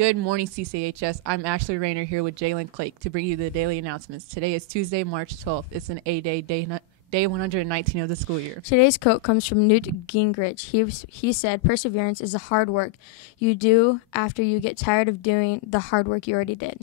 Good morning, CCHS. I'm Ashley Rayner here with Jalen Clake to bring you the daily announcements. Today is Tuesday, March 12th. It's an A day, day, day 119 of the school year. Today's quote comes from Newt Gingrich. He, he said, Perseverance is the hard work you do after you get tired of doing the hard work you already did.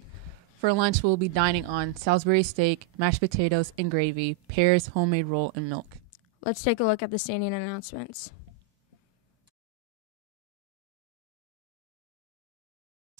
For lunch, we'll be dining on Salisbury steak, mashed potatoes, and gravy, pears, homemade roll, and milk. Let's take a look at the standing announcements.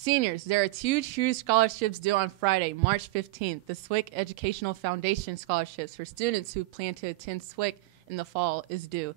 Seniors, there are two true scholarships due on Friday, March 15th. The SWIC Educational Foundation scholarships for students who plan to attend SWIC in the fall is due.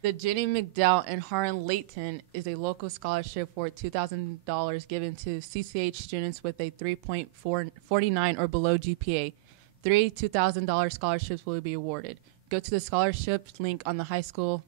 The Jenny McDowell and Harlan Layton is a local scholarship for $2,000 given to CCH students with a 3.49 or below GPA. Three $2,000 scholarships will be awarded. Go to the scholarships link on the high school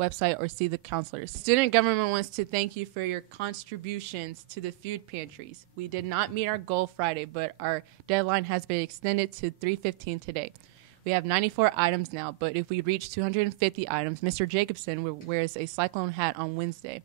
website or see the counselors. Student government wants to thank you for your contributions to the food pantries. We did not meet our goal Friday, but our deadline has been extended to 3:15 today. We have 94 items now, but if we reach 250 items, Mr. Jacobson wears a cyclone hat on Wednesday.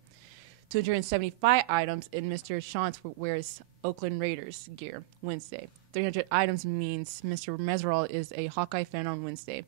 275 items, and Mr. Shantz wears Oakland Raiders gear Wednesday. 300 items means Mr. Meseral is a Hawkeye fan on Wednesday.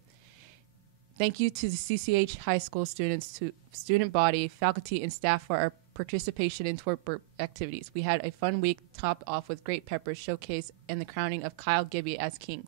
Thank you to the CCH High School students, to student body, faculty, and staff for our participation in TWIRP activities. We had a fun week, topped off with great peppers showcase and the crowning of Kyle Gibby as king.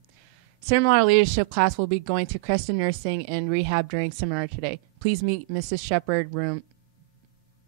Seminar leadership class will be going to Creston Nursing and Rehab during seminar today. Please meet Mrs. Shepard room,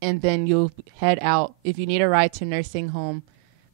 and then you'll head out. If you need a ride to nursing home,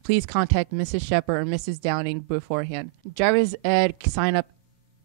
please contact Mrs. Shepard or Mrs. Downing beforehand. Driver's ed sign up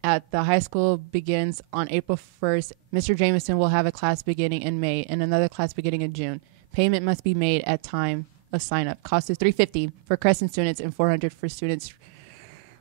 at the high school begins on April 1st. Mr. Jameson will have a class beginning in May and another class beginning in June. Payment must be made at time of sign up. Cost is 350 for Creston students and 400 for students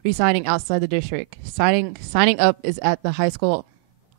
resigning outside the district. Signing signing up is at the high school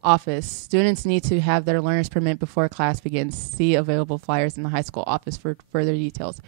office. Students need to have their learner's permit before class begins. See available flyers in the high school office for further details.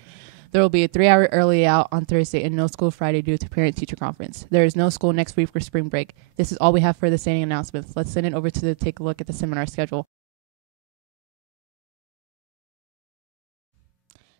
There will be a three hour early out on Thursday and no school Friday due to parent teacher conference. There is no school next week for spring break. This is all we have for the standing announcements. Let's send it over to the take a look at the seminar schedule.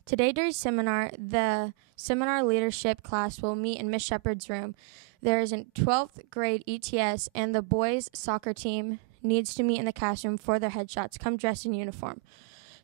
Today during seminar, the seminar leadership class will meet in Miss Shepard's room. There is a 12th grade ETS and the boys soccer team needs to meet in the classroom for their headshots. Come dressed in uniform.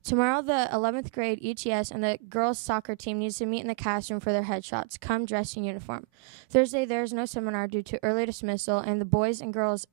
Tomorrow, the 11th grade ETS and the girls' soccer team needs to meet in the classroom for their headshots. Come dressed in uniform. Thursday, there is no seminar due to early dismissal, and the boys and girls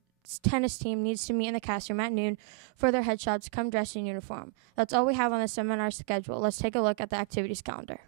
tennis team needs to meet in the classroom at noon for their headshots. Come dressed in uniform. That's all we have on the seminar schedule. Let's take a look at the activities calendar.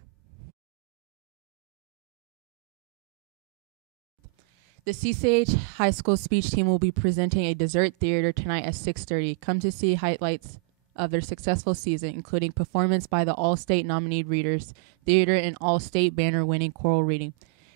The CCH High School speech team will be presenting a dessert theater tonight at 6:30. Come to see highlights of their successful season, including performance by the All State nominated readers, theater, and All State banner winning choral reading.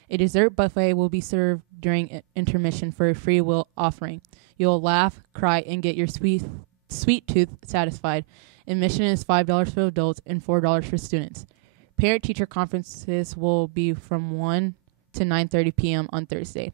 A dessert buffet will be served during intermission for a free will offering. You'll laugh, cry, and get your sweet, sweet tooth satisfied. Admission is $5 for adults and $4 for students. Parent teacher conferences will be from 1 to 9:30 p.m. on Thursday.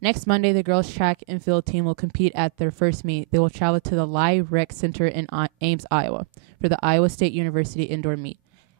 Next Monday, the girls' track and field team will compete at their first meet. They will travel to the Lied Rec Center in Ames, Iowa, for the Iowa State University indoor meet.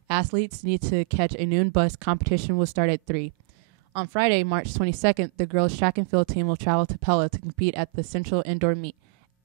Athletes need to catch a noon bus. Competition will start at 3. On Friday, March 22nd, the girls' track and field team will travel to Pella to compete at the Central Indoor Meet.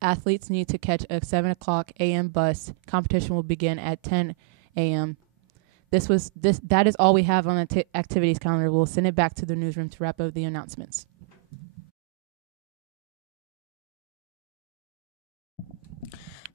Athletes need to catch a 7 o'clock a.m. bus. Competition will begin at 10 a.m. This was this. That is all we have on the activities calendar. We'll send it back to the newsroom to wrap up the announcements.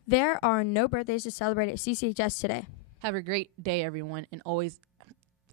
There are no birthdays to celebrate at CCHS today. Have a great day, everyone, and always,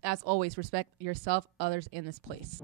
as always, respect yourself, others, in this place.